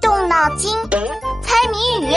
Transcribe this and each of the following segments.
动脑筋，猜谜语。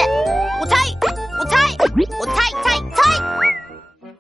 我猜，我猜，我猜猜猜。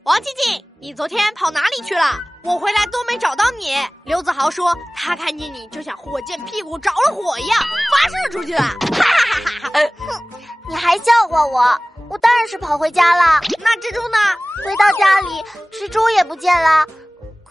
王静静，你昨天跑哪里去了？我回来都没找到你。刘子豪说他看见你就像火箭屁股着了火一样，发射出去了。哈哈哈哈！哼，你还笑话我？我当然是跑回家了。那蜘蛛呢？回到家里，蜘蛛也不见了。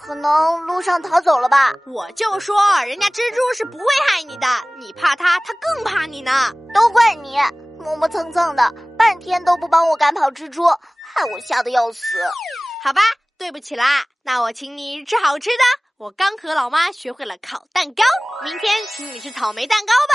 可能路上逃走了吧？我就说，人家蜘蛛是不会害你的，你怕它，它更怕你呢。都怪你，磨磨蹭蹭的，半天都不帮我赶跑蜘蛛，害我吓得要死。好吧，对不起啦，那我请你吃好吃的。我刚和老妈学会了烤蛋糕，明天请你吃草莓蛋糕吧。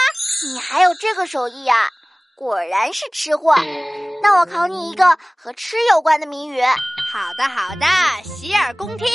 你还有这个手艺呀？果然是吃货。那我考你一个和吃有关的谜语。好的，好的，洗耳恭听。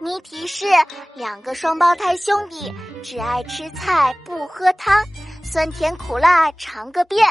谜题是：两个双胞胎兄弟只爱吃菜不喝汤，酸甜苦辣尝个遍，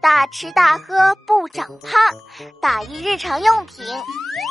大吃大喝不长胖，打一日常用品。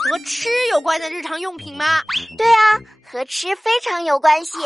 和吃有关的日常用品吗？对啊，和吃非常有关系。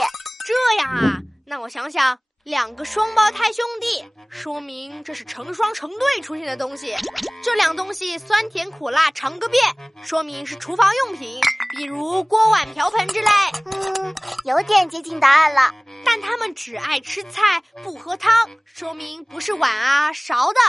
这样啊，那我想想。两个双胞胎兄弟，说明这是成双成对出现的东西。这两东西酸甜苦辣尝个遍，说明是厨房用品，比如锅碗瓢盆之类。嗯，有点接近答案了。但他们只爱吃菜不喝汤，说明不是碗啊勺的。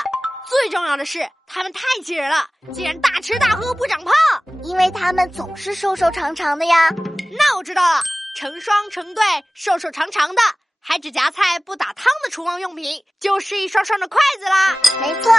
最重要的是，他们太气人了，竟然大吃大喝不长胖，因为他们总是瘦瘦长长的呀。那我知道了，成双成对，瘦瘦长长的。还只夹菜不打汤的厨房用品，就是一双双的筷子啦。没错，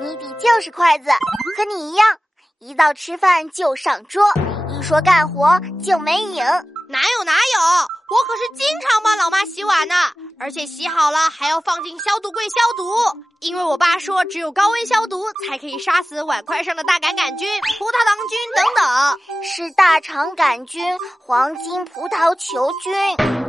谜底就是筷子，和你一样，一到吃饭就上桌，一说干活就没影。哪有哪有，我可是经常帮老妈洗碗呢，而且洗好了还要放进消毒柜消毒，因为我爸说只有高温消毒才可以杀死碗筷上的大杆杆菌、葡萄糖菌等等。是大肠杆菌、黄金葡萄球菌。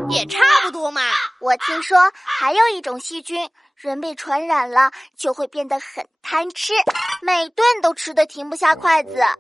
也差不多嘛。我听说还有一种细菌，人被传染了就会变得很贪吃，每顿都吃的停不下筷子啊！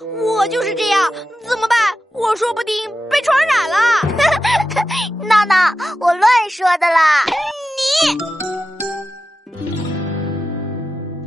我就是这样，怎么办？我说不定被传染了。闹闹，我乱说的啦。你，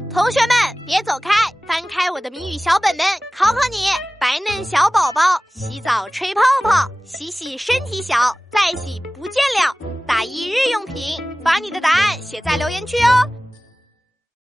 同学们别走开，翻开我的谜语小本本，考考你。白嫩小宝宝洗澡吹泡泡，洗洗身体小，再洗不见了。打一日用品，把你的答案写在留言区哦。